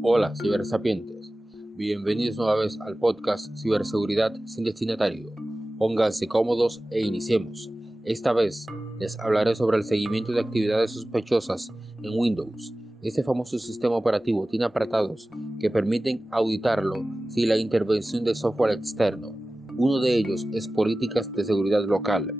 Hola, cibersapientes. Bienvenidos nueva vez al podcast Ciberseguridad sin destinatario. Pónganse cómodos e iniciemos. Esta vez les hablaré sobre el seguimiento de actividades sospechosas en Windows. Este famoso sistema operativo tiene apartados que permiten auditarlo sin la intervención de software externo. Uno de ellos es políticas de seguridad local.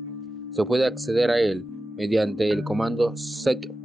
Se puede acceder a él mediante el comando secpol.msc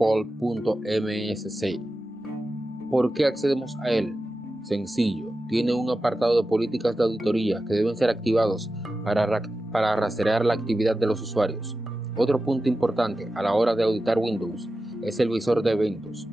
¿Por qué accedemos a él? Sencillo, tiene un apartado de políticas de auditoría que deben ser activados para, para rastrear la actividad de los usuarios. Otro punto importante a la hora de auditar Windows es el visor de eventos.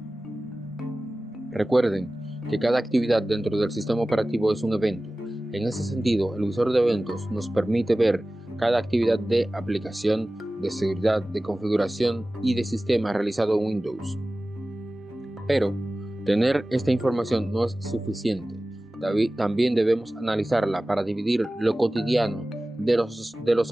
Recuerden que cada actividad dentro del sistema operativo es un evento. En ese sentido, el visor de eventos nos permite ver cada actividad de aplicación, de seguridad, de configuración y de sistema realizado en Windows. Pero, Tener esta información no es suficiente. También debemos analizarla para dividir lo cotidiano de los, de los,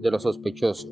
de lo sospechoso.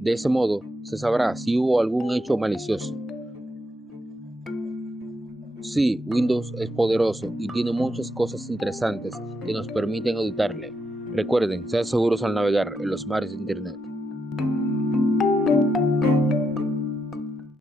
De ese modo se sabrá si hubo algún hecho malicioso. Sí, Windows es poderoso y tiene muchas cosas interesantes que nos permiten auditarle. Recuerden, sean seguros al navegar en los mares de Internet.